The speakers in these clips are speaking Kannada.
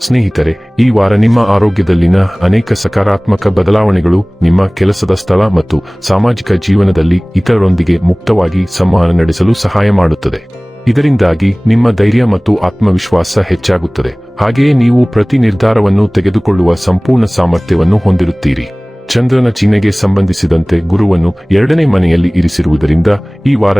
ಸ್ನೇಹಿತರೆ, ಈ ವಾರ ನಿಮ್ಮ ಆರೋಗ್ಯದಲ್ಲಿನ ಅನೇಕ ಸಕಾರಾತ್ಮಕ ಬದಲಾವಣೆಗಳು ನಿಮ್ಮ ಕೆಲಸದ ಸ್ಥಳ ಮತ್ತು ಸಾಮಾಜಿಕ ಜೀವನದಲ್ಲಿ ಇತರರೊಂದಿಗೆ ಮುಕ್ತವಾಗಿ ಸಂವಹನ ನಡೆಸಲು ಸಹಾಯ ಮಾಡುತ್ತದೆ. ಇದರಿಂದಾಗಿ ನಿಮ್ಮ ಧೈರ್ಯ ಮತ್ತು ಆತ್ಮವಿಶ್ವಾಸ ಹೆಚ್ಚಾಗುತ್ತದೆ. ಹಾಗೆಯೇ ನೀವು ಪ್ರತಿ ನಿರ್ಧಾರವನ್ನು ತೆಗೆದುಕೊಳ್ಳುವ ಸಂಪೂರ್ಣ ಸಾಮರ್ಥ್ಯವನ್ನು ಹೊಂದಿರುತ್ತೀರಿ. ಚಂದ್ರನ ಚಿಹ್ನೆಗೆ ಸಂಬಂಧಿಸಿದಂತೆ ಗುರುವನ್ನು ಎರಡನೇ ಮನೆಯಲ್ಲಿ ಇರಿಸಿರುವುದರಿಂದ ಈ ವಾರ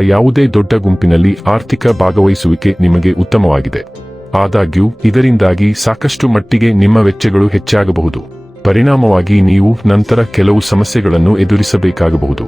ಯಾವುದೇ ದೊಡ್ಡ ಗುಂಪಿನಲ್ಲಿ ಆರ್ಥಿಕ ಭಾಗವಹಿಸುವಿಕೆ ನಿಮಗೆ ಉತ್ತಮವಾಗಿದೆ. ಆದಾಗ್ಯೂ, ಇದರಿಂದಾಗಿ ಸಾಕಷ್ಟು ಮಟ್ಟಿಗೆ ನಿಮ್ಮ ವೆಚ್ಚಗಳು ಹೆಚ್ಚಾಗಬಹುದು. ಪರಿಣಾಮವಾಗಿ ನೀವು ನಂತರ ಕೆಲವು ಸಮಸ್ಯೆಗಳನ್ನು ಎದುರಿಸಬೇಕಾಗಬಹುದು.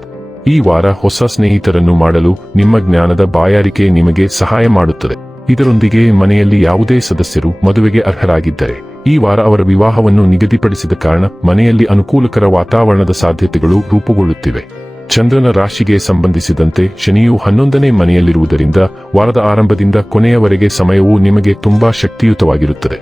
ಈ ವಾರ ಹೊಸ ಸ್ನೇಹಿತರನ್ನು ಮಾಡಲು ನಿಮ್ಮ ಜ್ಞಾನದ ಬಾಯಾರಿಕೆ ನಿಮಗೆ ಸಹಾಯ ಮಾಡುತ್ತದೆ. ಇದರೊಂದಿಗೆ ಮನೆಯಲ್ಲಿ ಯಾವುದೇ ಸದಸ್ಯರು ಮದುವೆಗೆ ಅರ್ಹರಾಗಿದ್ದರೆ, ಈ ವಾರ ಅವರ ವಿವಾಹವನ್ನು ನಿಗದಿಪಡಿಸಿದ ಕಾರಣ ಮನೆಯಲ್ಲಿ ಅನುಕೂಲಕರ ವಾತಾವರಣದ ಸಾಧ್ಯತೆಗಳು ರೂಪುಗೊಳ್ಳುತ್ತಿವೆ. ಚಂದ್ರನ ರಾಶಿಗೆ ಸಂಬಂಧಿಸಿದಂತೆ ಶನಿಯು ಹನ್ನೊಂದನೇ ಮನೆಯಲ್ಲಿರುವುದರಿಂದ ವಾರದ ಆರಂಭದಿಂದ ಕೊನೆಯವರೆಗೆ ಸಮಯವು ನಿಮಗೆ ತುಂಬಾ ಶಕ್ತಿಯುತವಾಗಿರುತ್ತದೆ.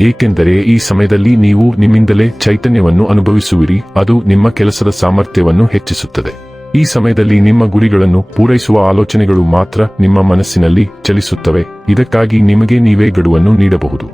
ಏಕೆಂದರೆ ಈ ಸಮಯದಲ್ಲಿ ನೀವು ನಿಮ್ಮಿಂದಲೇ ಚೈತನ್ಯವನ್ನು ಅನುಭವಿಸುವಿರಿ, ಅದು ನಿಮ್ಮ ಕೆಲಸದ ಸಾಮರ್ಥ್ಯವನ್ನು ಹೆಚ್ಚಿಸುತ್ತದೆ. ಈ ಸಮಯದಲ್ಲಿ ನಿಮ್ಮ ಗುರಿಗಳನ್ನು ಪೂರೈಸುವ ಆಲೋಚನೆಗಳು ಮಾತ್ರ ನಿಮ್ಮ ಮನಸ್ಸಿನಲ್ಲಿ ಚಲಿಸುತ್ತವೆ, ಇದಕ್ಕಾಗಿ ನಿಮಗೆ ನೀವೇ ಗಡುವನ್ನು ನೀಡಬಹುದು.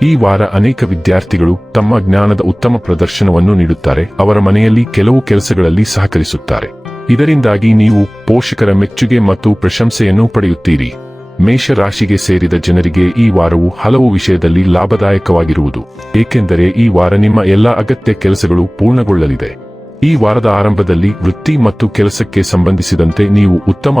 ಈ ವಾರ ಅನೇಕ ವಿದ್ಯಾರ್ಥಿಗಳು ತಮ್ಮ ಜ್ಞಾನದ ಉತ್ತಮ ಪ್ರದರ್ಶನವನ್ನು ನೀಡುತ್ತಾರೆ, ಅವರ ಮನೆಯಲ್ಲಿ ಕೆಲವು ಕೆಲಸಗಳಲ್ಲಿ ಸಹಕರಿಸುತ್ತಾರೆ. ಇದರಿಂದಾಗಿ ನೀವು ಪೋಷಕರ ಮೆಚ್ಚುಗೆ ಮತ್ತು ಪ್ರಶಂಸೆಯನ್ನು ಪಡೆಯುತ್ತೀರಿ. ಮೇಷ ರಾಶಿಗೆ ಸೇರಿದ ಜನರಿಗೆ ಈ ವಾರವು ಹಲವು ವಿಷಯದಲ್ಲಿ ಲಾಭದಾಯಕವಾಗಿರುವುದು. ಏಕೆಂದರೆ ಈ ವಾರ ನಿಮ್ಮ ಎಲ್ಲಾ ಅಗತ್ಯ ಕೆಲಸಗಳು ಪೂರ್ಣಗೊಳ್ಳಲಿದೆ. ಈ ವಾರದ ಆರಂಭದಲ್ಲಿ ವೃತ್ತಿ ಮತ್ತು ಕೆಲಸಕ್ಕೆ ಸಂಬಂಧಿಸಿದಂತೆ ನೀವು ಉತ್ತಮ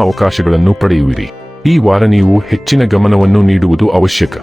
ಅವಕಾಶಗಳನ್ನು ಪಡೆಯುವಿರಿ. ಈ ವಾರ ನೀವು ಹೆಚ್ಚಿನ ಗಮನವನ್ನು ನೀಡುವುದು ಅವಶ್ಯಕ.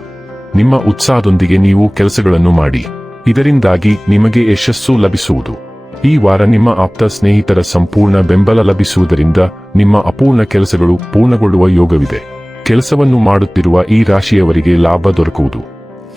ನಿಮ್ಮ ಉತ್ಸಾಹದೊಂದಿಗೆ ನೀವು ಕೆಲಸಗಳನ್ನು ಮಾಡಿ. ಇದರಿಂದಾಗಿ ನಿಮಗೆ ಯಶಸ್ಸು ಲಭಿಸುವುದು. ಈ ವಾರ ನಿಮ್ಮ ಆಪ್ತ ಸ್ನೇಹಿತರ ಸಂಪೂರ್ಣ ಬೆಂಬಲ ಲಭಿಸುವುದರಿಂದ ನಿಮ್ಮ ಅಪೂರ್ಣ ಕೆಲಸಗಳು ಪೂರ್ಣಗೊಳ್ಳುವ ಯೋಗವಿದೆ. ಕೆಲಸವನ್ನು ಮಾಡುತ್ತಿರುವ ಈ ರಾಶಿಯವರಿಗೆ ಲಾಭ ದೊರಕುವುದು.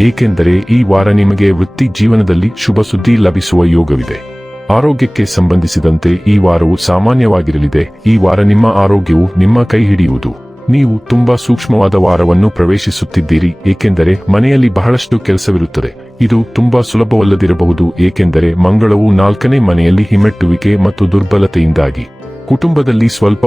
ಏಕೆಂದರೆ ಈ ವಾರ ನಿಮಗೆ ವೃತ್ತಿ ಜೀವನದಲ್ಲಿ ಶುಭ ಸುದ್ದಿ ಲಭಿಸುವ ಯೋಗವಿದೆ. ಆರೋಗ್ಯಕ್ಕೆ ಸಂಬಂಧಿಸಿದಂತೆ ಈ ವಾರವು ಸಾಮಾನ್ಯವಾಗಿರಲಿದೆ. ಈ ವಾರ ನಿಮ್ಮ ಆರೋಗ್ಯವು ನಿಮ್ಮ ಕೈ ಹಿಡಿಯುವುದು. ನೀವು ತುಂಬಾ ಸೂಕ್ಷ್ಮವಾದ ವಾರವನ್ನು ಪ್ರವೇಶಿಸುತ್ತಿದ್ದೀರಿ, ಏಕೆಂದರೆ ಮನೆಯಲ್ಲಿ ಬಹಳಷ್ಟು ಕೆಲಸವಿರುತ್ತದೆ. ಇದು ತುಂಬಾ ಸುಲಭವಲ್ಲದಿರಬಹುದು, ಏಕೆಂದರೆ ಮಂಗಳವು ನಾಲ್ಕನೇ ಮನೆಯಲ್ಲಿ ಹಿಮ್ಮೆಟ್ಟುವಿಕೆ ಮತ್ತು ದುರ್ಬಲತೆಯಿಂದಾಗಿ. ಕುಟುಂಬದಲ್ಲಿ ಸ್ವಲ್ಪ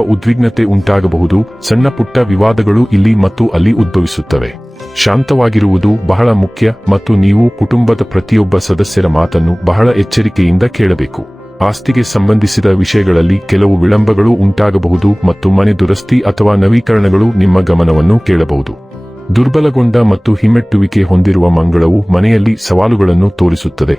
ಉದ್ವಿಗ್ನತೆ ಉಂಟಾಗಬಹುದು, ಸಣ್ಣ ಪುಟ್ಟ ವಿವಾದಗಳು ಇಲ್ಲಿ ಮತ್ತು ಅಲ್ಲಿ ಉದ್ಭವಿಸುತ್ತವೆ. ಶಾಂತವಾಗಿರುವುದು ಬಹಳ ಮುಖ್ಯ, ಮತ್ತು ನೀವು ಕುಟುಂಬದ ಪ್ರತಿಯೊಬ್ಬ ಸದಸ್ಯರ ಮಾತನ್ನು ಬಹಳ ಎಚ್ಚರಿಕೆಯಿಂದ ಕೇಳಬೇಕು. ಆಸ್ತಿಗೆ ಸಂಬಂಧಿಸಿದ ವಿಷಯಗಳಲ್ಲಿ ಕೆಲವು ವಿಳಂಬಗಳು ಉಂಟಾಗಬಹುದು ಮತ್ತು ಮನೆ ದುರಸ್ತಿ ಅಥವಾ ನವೀಕರಣಗಳು ನಿಮ್ಮ ಗಮನವನ್ನು ಕೇಳಬಹುದು. ದುರ್ಬಲಗೊಂಡ ಮತ್ತು ಹಿಮ್ಮೆಟ್ಟುವಿಕೆ ಹೊಂದಿರುವ ಮಂಗಳವು ಮನೆಯಲ್ಲಿ ಸವಾಲುಗಳನ್ನು ತೋರಿಸುತ್ತದೆ.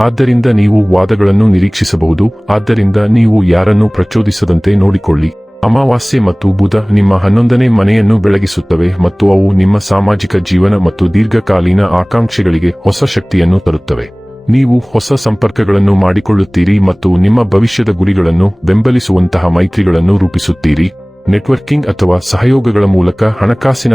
ಆದ್ದರಿಂದ ನೀವು ವಾದಗಳನ್ನು ನಿರೀಕ್ಷಿಸಬಹುದು. ಆದ್ದರಿಂದ ನೀವು ಯಾರನ್ನು ಪ್ರಚೋದಿಸದಂತೆ ನೋಡಿಕೊಳ್ಳಿ. ಅಮಾವಾಸ್ಯೆ ಮತ್ತು ಬುಧ ನಿಮ್ಮ ಹನ್ನೊಂದನೇ ಮನೆಯನ್ನು ಬೆಳಗಿಸುತ್ತವೆ ಮತ್ತು ಅವು ನಿಮ್ಮ ಸಾಮಾಜಿಕ ಜೀವನ ಮತ್ತು ದೀರ್ಘಕಾಲೀನ ಆಕಾಂಕ್ಷೆಗಳಿಗೆ ಹೊಸ ಶಕ್ತಿಯನ್ನು ತರುತ್ತವೆ. ನೀವು ಹೊಸ ಸಂಪರ್ಕಗಳನ್ನು ಮಾಡಿಕೊಳ್ಳುತ್ತೀರಿ ಮತ್ತು ನಿಮ್ಮ ಭವಿಷ್ಯದ ಗುರಿಗಳನ್ನು ಬೆಂಬಲಿಸುವಂತಹ ಮೈತ್ರಿಗಳನ್ನು ರೂಪಿಸುತ್ತೀರಿ. ನೆಟ್ವರ್ಕಿಂಗ್ ಅಥವಾ ಸಹಯೋಗಗಳ ಮೂಲಕ ಹಣಕಾಸಿನ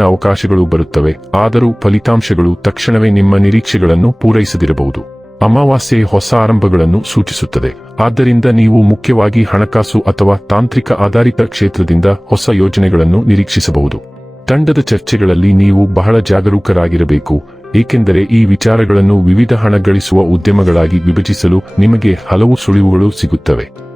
ಅವಕಾಶಗಳು ಬರುತ್ತವೆ, ಆದರೂ ಫಲಿತಾಂಶಗಳು ತಕ್ಷಣವೇ ನಿಮ್ಮ ನಿರೀಕ್ಷೆಗಳನ್ನು ಪೂರೈಸದಿರಬಹುದು. ಅಮಾವಾಸ್ಯೆ ಹೊಸ ಆರಂಭಗಳನ್ನು ಸೂಚಿಸುತ್ತದೆ. ಆದ್ದರಿಂದ ನೀವು ಮುಖ್ಯವಾಗಿ ಹಣಕಾಸು ಅಥವಾ ತಾಂತ್ರಿಕ ಆಧಾರಿತ ಕ್ಷೇತ್ರದಿಂದ ಹೊಸ ಯೋಜನೆಗಳನ್ನು ನಿರೀಕ್ಷಿಸಬಹುದು. ತಂಡದ ಚರ್ಚೆಗಳಲ್ಲಿ ನೀವು ಬಹಳ ಜಾಗರೂಕರಾಗಿರಬೇಕು. ಏಕೆಂದರೆ ಈ ವಿಚಾರಗಳನ್ನು ವಿವಿಧ ಹಣ ಗಳಿಸುವ ಉದ್ಯಮಗಳಾಗಿ ವಿಭಜಿಸಲು ನಿಮಗೆ ಹಲವು ಸುಳಿವುಗಳು ಸಿಗುತ್ತವೆ.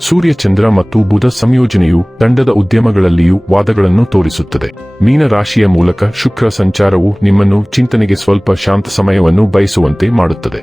ಸೂರ್ಯ ಚಂದ್ರ ಮತ್ತು ಬುಧ ಸಂಯೋಜನೆಯು ತಂಡದ ಉದ್ಯಮಗಳಲ್ಲಿಯೂ ವಾದಗಳನ್ನು ತೋರಿಸುತ್ತದೆ. ಮೀನ ರಾಶಿಯ ಮೂಲಕ ಶುಕ್ರ ಸಂಚಾರವು ನಿಮ್ಮನ್ನು ಚಿಂತನೆಗೆ ಸ್ವಲ್ಪ ಶಾಂತ ಸಮಯವನ್ನು ಬಯಸುವಂತೆ ಮಾಡುತ್ತದೆ.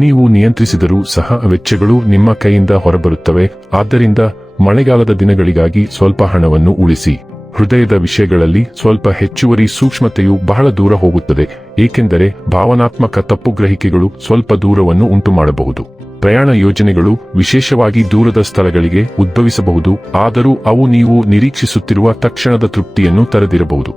ನೀವು ನಿಯಂತ್ರಿಸಿದರೂ ಸಹ ವೆಚ್ಚಗಳು ನಿಮ್ಮ ಕೈಯಿಂದ ಹೊರಬರುತ್ತವೆ. ಆದ್ದರಿಂದ ಮಳೆಗಾಲದ ದಿನಗಳಿಗಾಗಿ ಸ್ವಲ್ಪ ಹಣವನ್ನು ಉಳಿಸಿ. ಹೃದಯದ ವಿಷಯಗಳಲ್ಲಿ ಸ್ವಲ್ಪ ಹೆಚ್ಚುವರಿ ಸೂಕ್ಷ್ಮತೆಯು ಬಹಳ ದೂರ ಹೋಗುತ್ತದೆ, ಏಕೆಂದರೆ ಭಾವನಾತ್ಮಕ ತಪ್ಪುಗ್ರಹಿಕೆಗಳು ಸ್ವಲ್ಪ ದೂರವನ್ನು ಉಂಟುಮಾಡಬಹುದು. ಪ್ರಯಾಣ ಯೋಜನೆಗಳು ವಿಶೇಷವಾಗಿ ದೂರದ ಸ್ಥಳಗಳಿಗೆ ಉದ್ಭವಿಸಬಹುದು, ಆದರೂ ಅವು ನೀವು ನಿರೀಕ್ಷಿಸುತ್ತಿರುವ ತಕ್ಷಣದ ತೃಪ್ತಿಯನ್ನು ತರದಿರಬಹುದು.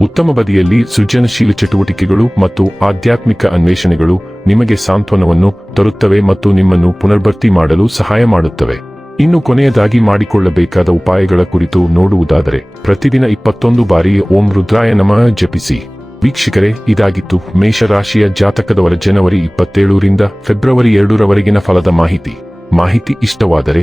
ಉತ್ತಮ ಬದಿಯಲ್ಲಿ ಸೃಜನಶೀಲ ಚಟುವಟಿಕೆಗಳು ಮತ್ತು ಆಧ್ಯಾತ್ಮಿಕ ಅನ್ವೇಷಣೆಗಳು ನಿಮಗೆ ಸಾಂತ್ವನವನ್ನು ತರುತ್ತವೆ ಮತ್ತು ನಿಮ್ಮನ್ನು ಪುನರ್ಭರ್ತಿ ಮಾಡಲು ಸಹಾಯ ಮಾಡುತ್ತವೆ. ಇನ್ನು ಕೊನೆಯದಾಗಿ ಮಾಡಿಕೊಳ್ಳಬೇಕಾದ ಉಪಾಯಗಳ ಕುರಿತು ನೋಡುವುದಾದರೆ, ಪ್ರತಿದಿನ ಇಪ್ಪತ್ತೊಂದು ಬಾರಿ ಓಂ ರುದ್ರಾಯ ನಮಃ ಜಪಿಸಿ. ವೀಕ್ಷಕರೇ, ಇದಾಗಿತ್ತು ಮೇಷರಾಶಿಯ ಜಾತಕದವರ ಜನವರಿ ಇಪ್ಪತ್ತೇಳರಿಂದ ಫೆಬ್ರವರಿ ಎರಡರವರೆಗಿನ ಫಲದ ಮಾಹಿತಿ. ಮಾಹಿತಿ ಇಷ್ಟವಾದರೆ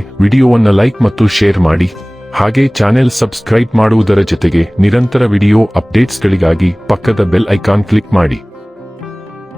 ವಿಡಿಯೋವನ್ನ ಲೈಕ್ ಮತ್ತು ಶೇರ್ ಮಾಡಿ. ಹಾಗೆ ಚಾನೆಲ್ ಸಬ್ಸ್ಕ್ರೈಬ್ ಮಾಡುವುದರ ಜೊತೆಗೆ ನಿರಂತರ ವಿಡಿಯೋ ಅಪ್ಡೇಟ್ಸ್ಗಳಿಗಾಗಿ ಪಕ್ಕದ ಬೆಲ್ ಐಕಾನ್ ಕ್ಲಿಕ್ ಮಾಡಿ.